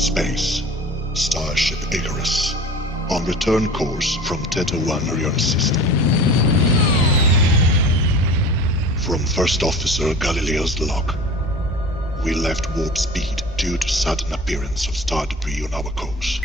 Space. Starship Icarus. On return course from Theta 1 Orion system. From First Officer Galileo's log. We left warp speed due to sudden appearance of star debris on our course.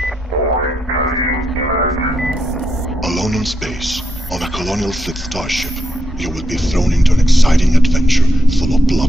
Alone in space, on a colonial fleet starship, you will be thrown into an exciting adventure full of twists.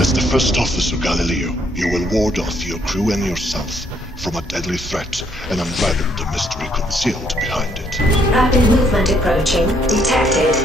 As the first officer Galileo, you will ward off your crew and yourself from a deadly threat and unravel the mystery concealed behind it. Rapid movement approaching. Detected.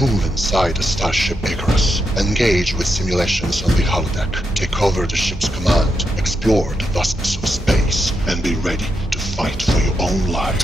Move inside the Starship Icarus. Engage with simulations on the holodeck. Take over the ship's command. Explore the vastness of space. And be ready to fight for your own life.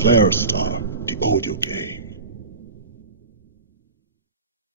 Flare Star, the audio game.